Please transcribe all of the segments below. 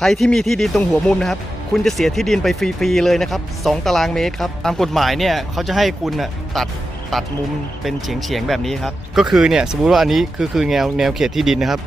ใครที่มีที่ดินตรงหัวมุมนะครับ คุณจะเสียที่ดินไปฟรีๆเลยนะครับ 2 ตารางเมตรครับ ตามกฎหมายเนี่ยเขาจะให้คุณน่ะตัดตัดมุมเป็นเฉียงๆแบบนี้ครับ ก็คือเนี่ยสมมติว่าอันนี้คือคือแนวแนวเขตที่ดินนะครับ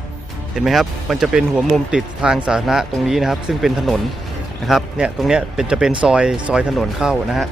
เห็นไหมครับ มันจะเป็นหัวมุมติดทางสาธารณะตรงนี้นะครับ ซึ่งเป็นถนนนะครับ เนี่ยตรงเนี้ยเป็นจะเป็นซอยซอยถนนเข้านะฮะ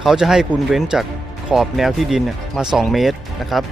เขาจะให้คุณเว้นจากขอบแนวที่ดินมา 2 เมตรนะครับ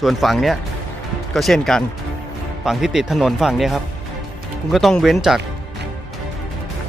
ส่วนฝั่งเนี้ยก็เช่นกัน ฝั่งที่ติดถนนฝั่งเนี้ยครับ คุณก็ต้องเว้นจาก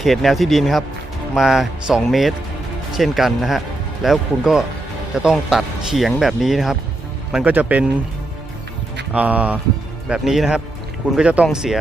ขตแนวที่ดินครับมา 2 เมตร เช่นกันนะฮะแล้วคุณก็จะต้องตัดเฉียงแบบนี้นะครับ มันก็จะเป็นอ่าแบบนี้นะครับ คุณก็จะต้องเสีย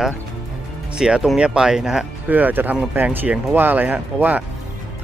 เสียตรงเนี้ยไปนะฮะเพื่อจะทำกำแพงเฉียงเพราะว่าอะไรฮะเพราะว่า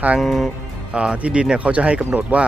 ทางอ่าที่ดินเนี่ยเขาจะให้กำหนดว่า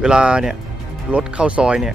เวลาเนี่ยรถเข้าซอยเนี่ย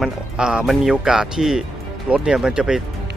มันอ่ามันมีโอกาสที่รถเนี่ยมันจะไป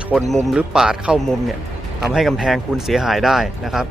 ชนมุมหรือปาดเข้ามุมเนี่ย ทำให้กำแพงคุณเสียหายได้นะครับ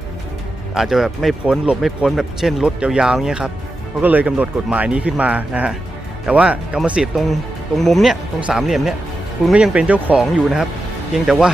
อาจจะแบบไม่พ้นหลบไม่พ้นแบบเช่นรถยาวๆเงี้ยครับเขาก็เลยกำหนดกฎหมายนี้ขึ้นมานะฮะแต่ว่ากรรมสิทธิ์ตรงตรงมุมเนี่ยตรงสามเหลี่ยมเนี่ยคุณก็ยังเป็นเจ้าของอยู่นะครับ เพียงแต่ว่า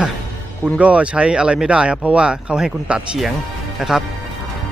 คุณก็ใช้อะไรไม่ได้ครับ เพราะว่าเขาให้คุณตัดเฉียงนะครับ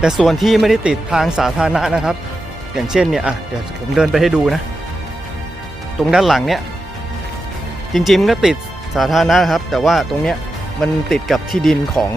แต่ส่วนที่ไม่ได้ติดทางสาธารณะนะครับ อย่างเช่นเนี่ยอะเดี๋ยวผมเดินไปให้ดูนะ ตรงด้านหลังเนี่ยจริงๆก็ติดสาธารณะครับ แต่ว่าตรงเนี้ย มันติดกับที่ดินของ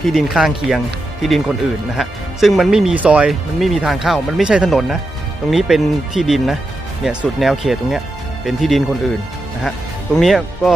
ที่ดินข้างเคียงที่ดินคนอื่นนะฮะซึ่งมันไม่มีซอยมันไม่มีทางเข้า มันไม่ใช่ถนนนะตรงนี้เป็นที่ดินนะเนี่ยสุดแนวเขตตรงเนี้ยเป็นที่ดินคนอื่นนะฮะตรงนี้ก็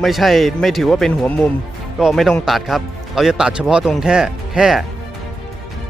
ไม่ใช่ไม่ถือว่าเป็นหัวมุมก็ไม่ต้องตัดครับ เราจะตัดเฉพาะตรงแค่แค่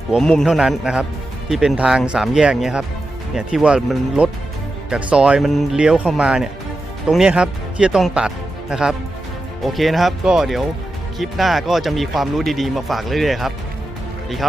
หัวมุมเท่านั้นนะครับ ที่เป็นทางสามแยกเนี้ยครับเนี่ยที่ว่ามันรถจากซอยมันเลี้ยวเข้ามาเนี่ยตรงนี้ครับที่จะต้องตัดนะครับ โอเคนะครับ ก็เดี๋ยวคลิปหน้าก็จะมีความรู้ดีๆมาฝากเรื่อยๆครับสวัสดีครับ